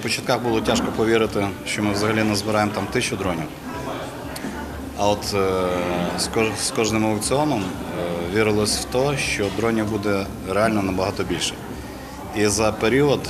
початках було тяжко повірити, що ми взагалі назбираємо там тисячу дронів. А от е, з, кож- з кожним аукціоном е, вірилось в те, що дронів буде реально набагато більше. І за період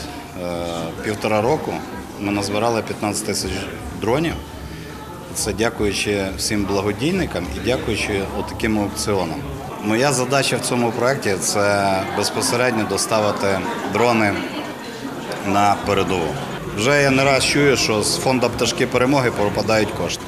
е, півтора року ми назбирали 15 тисяч дронів. Це дякуючи всім благодійникам і дякуючи таким аукціонам. Моя задача в цьому проєкті це безпосередньо доставити дрони на передову. Вже я не раз чую, що з фонду пташки перемоги пропадають кошти.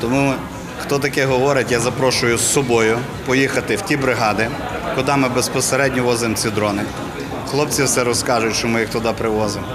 Тому хто таке говорить, я запрошую з собою поїхати в ті бригади, куди ми безпосередньо возимо ці дрони. Хлопці все розкажуть, що ми їх туди привозимо.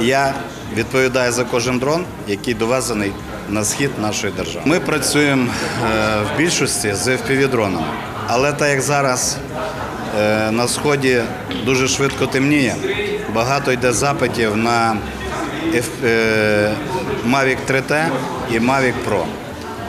Я відповідаю за кожен дрон, який довезений на схід нашої держави. Ми працюємо е, в більшості з FPV-дронами, але так як зараз е, на сході дуже швидко темніє, багато йде запитів на е, Mavic 3T і Mavic Pro.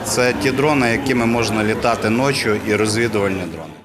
Це ті дрони, якими можна літати ночі і розвідувальні дрони.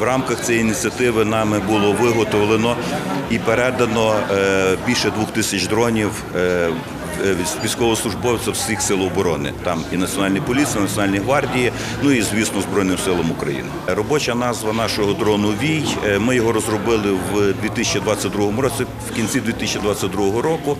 В рамках цієї ініціативи нами було виготовлено і передано е, більше двох тисяч дронів е, е, військовослужбовців всіх сил оборони. Там і Національної поліції, Національної гвардії, ну і звісно Збройним силам України. Робоча назва нашого дрону Вій. Ми його розробили в 2022 році, в кінці 2022 року.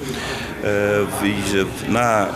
На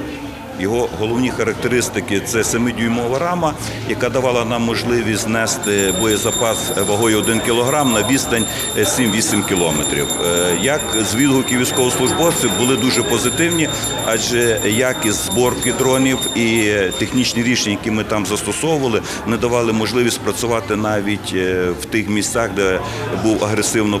його головні характеристики це 7-дюймова рама, яка давала нам можливість нести боєзапас вагою 1 кг на відстань 7-8 кілометрів. Е, Як з відгуків військовослужбовців були дуже позитивні, адже якість зборки дронів і технічні рішення, які ми там застосовували, не давали можливість працювати навіть е, в тих місцях, де був агресивно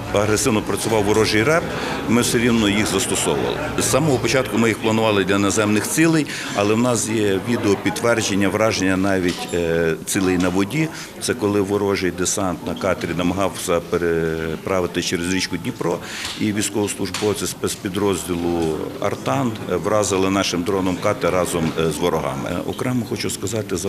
агресивно працював ворожий реп. Ми все рівно їх застосовували. З самого початку ми їх планували для наземних цілей, але в нас є відео підтвердження враження навіть е, цілей на воді. Це коли ворожий десант на катері намагався переправити через річку Дніпро, і військовослужбовці спецпідрозділу Артан вразили нашим дроном катер разом е, з ворогами. Е, Окремо хочу сказати за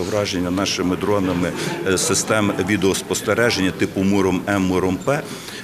враження нашими дронами систем відеоспостереження типу Муром М, Муром П.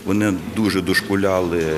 Вони дуже дошкуляли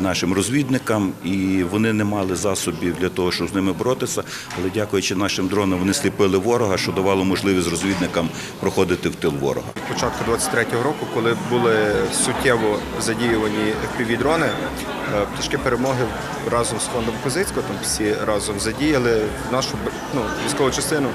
нашим розвідникам, і вони не мали засобів для того, щоб з ними боротися. Але дякуючи нашим дронам, вони сліпили ворога, що давало можливість розвідникам проходити в тил ворога. Від початку 23-го року, коли були суттєво задіювані FPV-дрони, е, пташки перемоги разом з фондом Козицького, там всі разом задіяли нашу ну, військову частину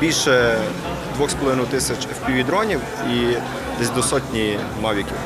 більше 2,5 тисяч FPV-дронів і десь до сотні мавіків.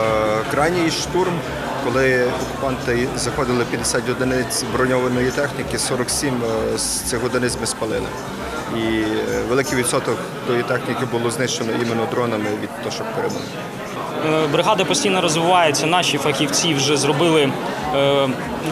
Е, Крайній штурм, коли окупанти заходили 50 одиниць броньованої техніки, 47 е, з цих одиниць ми спалили. І е, великий відсоток тої техніки було знищено іменно дронами від пташок перемоги. Е, Бригада постійно розвивається. Наші фахівці вже зробили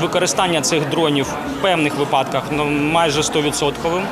використання цих дронів в певних випадках ну, майже 100%.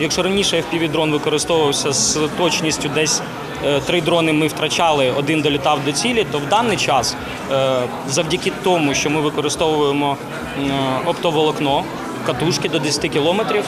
Якщо раніше FPV-дрон використовувався з точністю десь три дрони ми втрачали, один долітав до цілі, то в даний час, е, завдяки тому, що ми використовуємо оптоволокно, катушки до 10 кілометрів,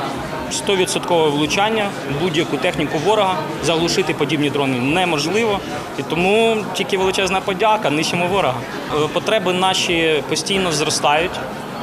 100% влучання будь-яку техніку ворога заглушити подібні дрони неможливо. І тому тільки величезна подяка, нищимо ворога. Е, Потреби наші постійно зростають.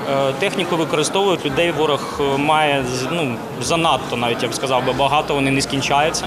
Е, Техніку використовують, людей ворог е, має ну, занадто, навіть я б сказав би, багато, вони не скінчаються.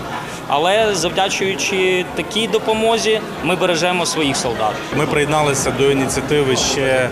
Але завдячуючи такій допомозі, ми бережемо своїх солдат. Ми приєдналися до ініціативи ще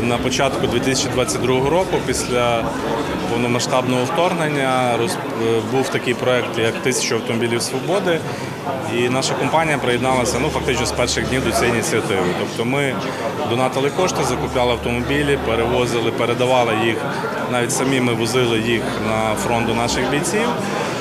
на початку 2022 року. Після повномасштабного вторгнення е, був такий проект, як тисячу автомобілів свободи. І наша компанія приєдналася ну фактично з перших днів до цієї ініціативи. Тобто ми донатили кошти, закупляли автомобілі, перевозили, передавали їх. Навіть самі ми возили їх на фронт до наших бійців.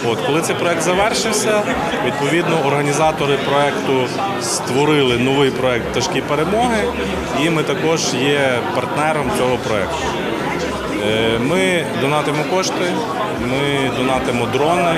От коли цей проект завершився, відповідно організатори проекту створили новий проект Ташки перемоги, і ми також є партнером цього проекту. Е, Ми донатимо кошти, ми донатимо дрони,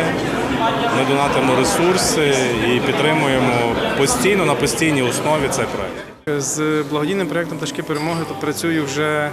ми донатимо ресурси і підтримуємо постійно на постійній основі цей проект. З благодійним проєктом Пташки перемоги працюю вже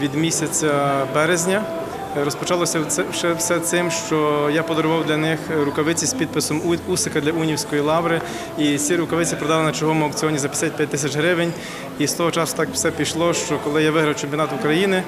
від місяця березня. Розпочалося це все цим, що я подарував для них рукавиці з підписом Усика для Унівської лаври. І ці рукавиці продали на черговому аукціоні за 55 тисяч гривень. І з того часу так все пішло, що коли я виграв чемпіонат України,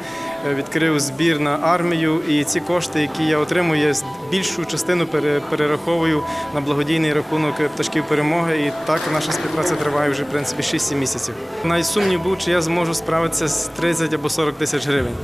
е, відкрив збір на армію, і ці кошти, які я отримую, я більшу частину перераховую на благодійний рахунок пташків перемоги. І так наша співпраця триває вже в принципі 6-7 місяців. Навіть сумнів був, чи я зможу справитися з 30 або 40 тисяч гривень.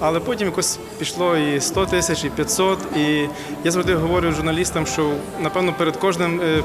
Але потім якось пішло і 100 тисяч, і 500. І я завжди говорю журналістам, що напевно перед кожним е,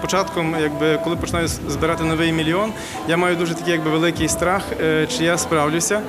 початком, якби коли починаю збирати новий мільйон, я маю дуже такий якби великий страх, е, чи я справлюся.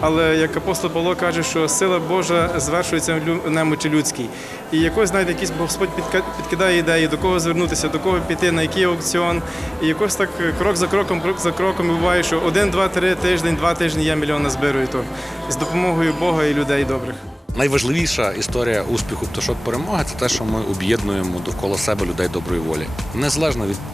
Але як апостол Павло каже, що сила Божа звершується в немочі людській. І якось знаєте, якийсь Господь підкидає ідеї, до кого звернутися, до кого піти, на який аукціон. І якось так е, крок за кроком, крок за кроком буває, що один, два, три тиждень, два тижні я мільйон назбирую то з допомогою Бога і людей добрих. Найважливіша історія успіху пташок перемоги це те, що ми об'єднуємо довкола себе людей доброї волі, незалежно від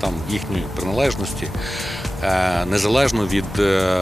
там їхньої приналежності, е, незалежно від е,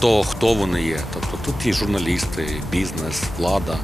того, хто вони є. Тобто тут є журналісти, бізнес, влада.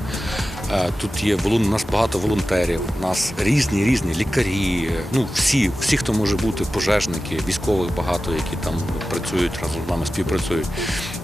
Е, Тут є у нас багато волонтерів, у нас різні різні лікарі. Ну всі, всі, хто може бути, пожежники, військових багато, які там працюють разом з нами, співпрацюють.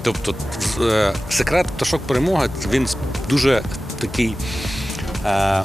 Тобто, е, секрет пташок перемоги він дуже такий. е,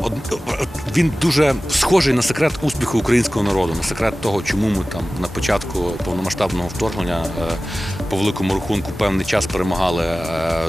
Він дуже схожий на секрет успіху українського народу, на секрет того, чому ми там на початку повномасштабного вторгнення по великому рахунку певний час перемагали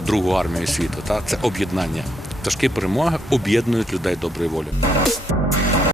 Другу армію світу. Це об'єднання. Пташки перемоги об'єднують людей доброї волі.